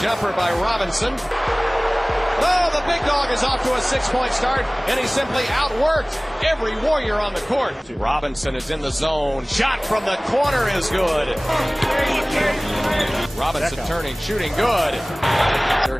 jumper by Robinson. Oh, the big dog is off to a six-point start, and he simply outworked every warrior on the court. Robinson is in the zone. Shot from the corner is good. Robinson turning, shooting good.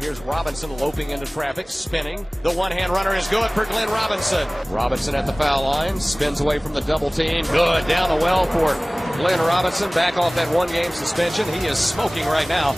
Here's Robinson loping into traffic, spinning. The one-hand runner is good for Glenn Robinson. Robinson at the foul line, spins away from the double team. Good down the well for Glenn Robinson. Back off that one-game suspension. He is smoking right now.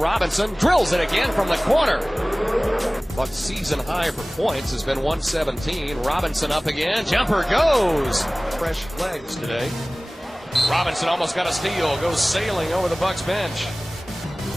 Robinson drills it again from the corner. But season high for points has been 117. Robinson up again. Jumper goes. Fresh legs today. Robinson almost got a steal. Goes sailing over the Bucks bench.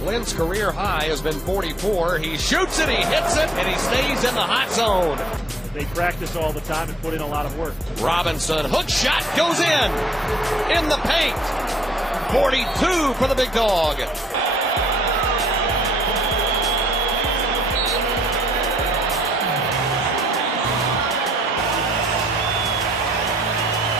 Glenn's career high has been 44. He shoots it, he hits it, and he stays in the hot zone. They practice all the time and put in a lot of work. Robinson, hook shot goes in. In the paint. 42 for the big dog.